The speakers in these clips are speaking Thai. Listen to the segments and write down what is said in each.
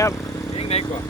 ครับเองไหนก่อน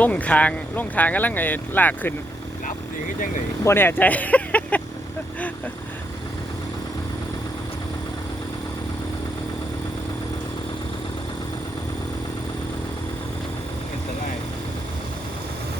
ล่งคางล่งคางกำลังไงลากขึ้นรับอย่างนี้จังไหนบ่แน่ใจมันจะได้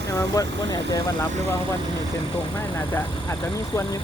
แต่ว่าบ่บ่แน่ใจวันรับหรือว่าวันนี้เส้นตรงไม่น่าจะอาจจะมีส่วนอยู่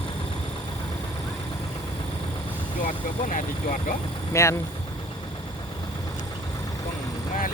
จอดกับว่าน่าจะจอดเนาะแมนต้องมาเ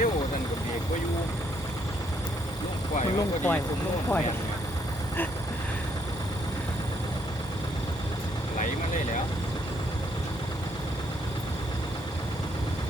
ร็วท่านกับเบรกก็อยู่ลุงควายมันลงควายผมลงควายไหลมาเลยแล้ว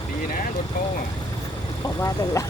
ดีนะรถเขาอะขอว่าเป็นละ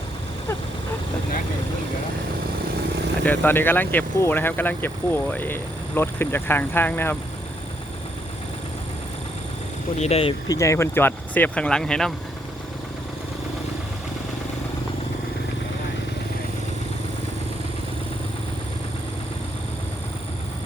รถนักเนี่ยรุ่งเยอะเดี๋ยวตอนนี้กำลังเก็บกู้นะครับกำลังเก็บกู้ไอ้รถขึ้นจากข้างทางนะครับผู้นี้ได้พี่ใหญ่คนจอดเซฟข้างหลังให้น้ำ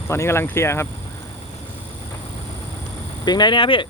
ตอนนี้กำลังเคลียร์ครับเปียงไหนเนี่ยพี่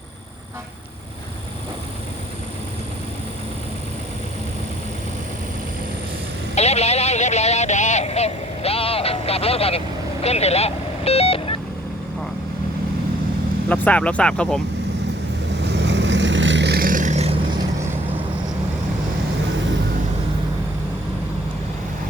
เรียบร้อยแล้วเรียบร้อยแล้วเดี๋ยวเรากลับรถก่อนขึ้นเสร็จแล้ว รับทราบรับทราบครับผม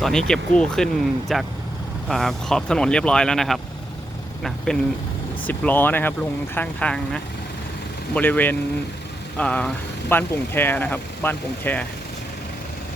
ตอนนี้เก็บกู้ขึ้นจากอาขอบถนนเรียบร้อยแล้วนะครับ นะเป็นสิบล้อนะครับ ลงข้างทางนะ บริเวณบ้านปุ่งแคนะครับ บ้านปุ่งแค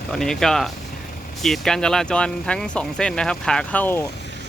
ตอนนี้ก็กีดการจราจรทั้งสองเส้นนะครับ ขาเข้า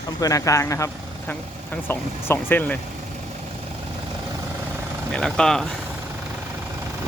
อำเภอนากลางนะครับ ทั้งทั้งสองสองเส้นเลยเนี่ยแล้วก็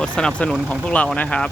รถสนับสนุนของพวกเรานะครับ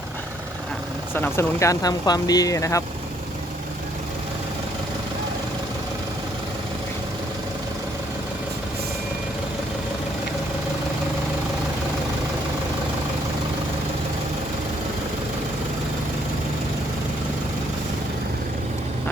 สนับสนุนการทำความดีนะครับ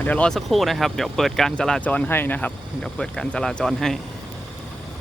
เดี๋ยวรอสักครู่นะครับ เดี๋ยวเปิดการจราจรให้นะครับ เดี๋ยวเปิดการจราจรให้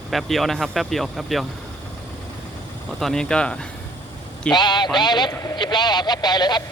แป๊บเดียวนะครับ แป๊บเดียว แป๊บเดียวเพราะตอนนี้ก็กีดอ่าขวางเดี๋ยวรถสิบล้อออกก็ปล่อยเลยครับ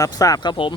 รับทราบครับผม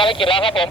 ภารกิจแล้วครับผม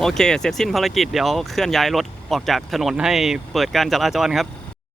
โอเค เสร็จสิ้นภารกิจเดี๋ยวเคลื่อนย้ายรถออกจากถนนให้เปิดการจราจรครับ